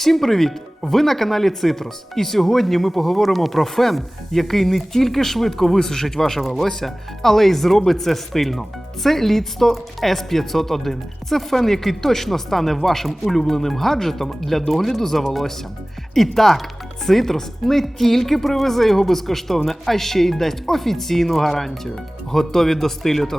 Всім привіт! Ви на каналі Цитрус. І сьогодні ми поговоримо про фен, який не тільки швидко висушить ваше волосся, але й зробить це стильно. Це Listo S501. Це фен, який точно стане вашим улюбленим гаджетом для догляду за волоссям. І так, Цитрус не тільки привезе його безкоштовно, а ще й дасть офіційну гарантію. Готові до стилю та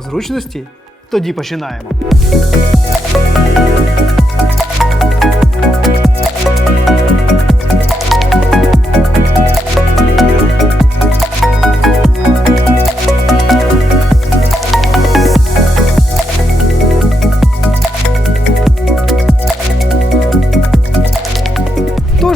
зручності? Тоді починаємо.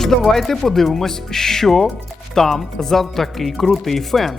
Тож давайте подивимось, що там за такий крутий фен.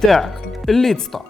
Так, ліцто.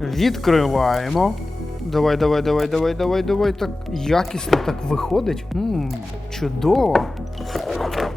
Відкриваємо. Давай, давай, давай, давай, давай, давай. Так якісно так виходить. Ммм, чудово.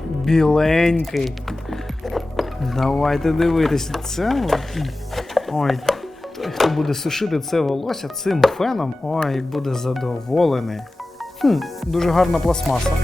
Біленький. Давайте дивитися. Це. Ой, той, хто буде сушити це волосся цим феном, ой, буде задоволений. Хм, дуже гарна пластмаса.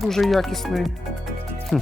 Дуже якісний. Хм.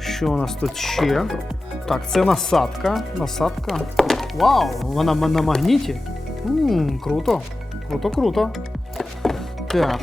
Що у нас тут ще? Так, це насадка. Насадка. Вау! Вона на магніті. м круто. Круто, круто. Так.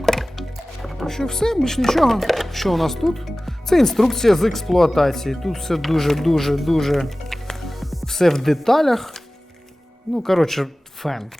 Що все, більш нічого. Що у нас тут? Це інструкція з експлуатації. Тут все дуже-дуже дуже все в деталях. Ну, коротше, фен.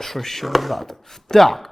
Що ще додати? Так.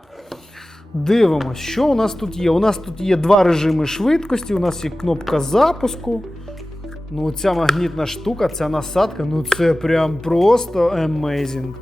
Дивимось, що у нас тут є. У нас тут є два режими швидкості, у нас є кнопка запуску. Ну, ця магнітна штука, ця насадка, ну це прям просто amazing.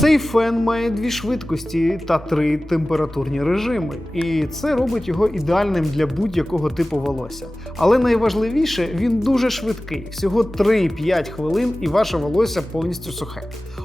Цей фен має дві швидкості та три температурні режими, і це робить його ідеальним для будь-якого типу волосся. Але найважливіше, він дуже швидкий. Всього 3-5 хвилин, і ваше волосся повністю сухе.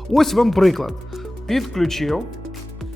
Ось вам приклад. Підключив,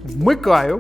вмикаю.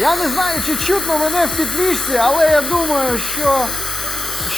Я не знаю, чи чутно мене в підвішці, але я думаю, що,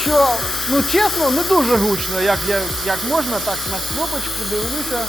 що ну чесно, не дуже гучно, як, я, як можна, так на кнопочку дивлюся.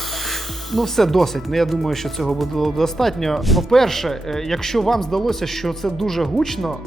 Ну, все досить. Ну, Я думаю, що цього буде достатньо. По-перше, е, якщо вам здалося, що це дуже гучно,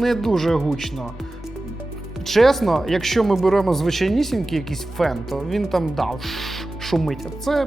не дуже гучно. Чесно, якщо ми беремо звичайнісінький якийсь фен, то він там да, шумить. А це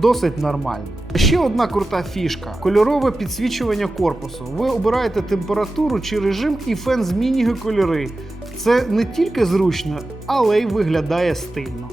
досить нормально. Ще одна крута фішка кольорове підсвічування корпусу. Ви обираєте температуру чи режим, і фен змінює кольори. Це не тільки зручно, але й виглядає стильно.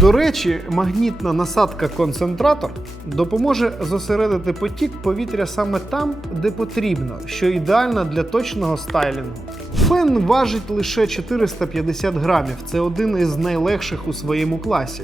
До речі, магнітна насадка концентратор допоможе зосередити потік повітря саме там, де потрібно, що ідеально для точного стайлінгу. Фен важить лише 450 грамів. Це один із найлегших у своєму класі.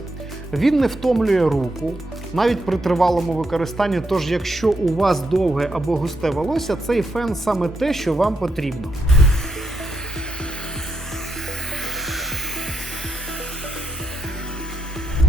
Він не втомлює руку, навіть при тривалому використанні. Тож, якщо у вас довге або густе волосся, цей фен саме те, що вам потрібно.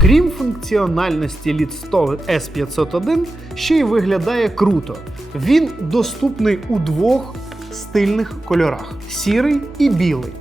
Крім функціональності Lead S501, ще й виглядає круто. Він доступний у двох стильних кольорах сірий і білий.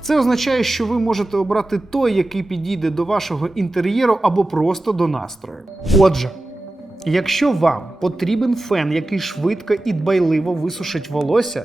Це означає, що ви можете обрати той, який підійде до вашого інтер'єру або просто до настрою. Отже, якщо вам потрібен фен, який швидко і дбайливо висушить волосся,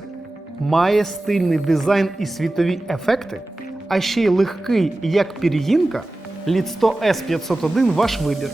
має стильний дизайн і світові ефекти, а ще й легкий, як пір'їнка, Lead S501 ваш вибір.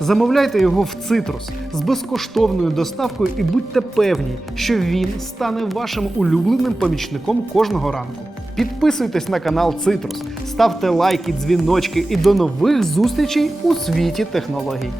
Замовляйте його в Цитрус з безкоштовною доставкою і будьте певні, що він стане вашим улюбленим помічником кожного ранку. Підписуйтесь на канал Цитрус, ставте лайки, дзвіночки і до нових зустрічей у світі технологій.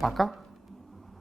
Пока!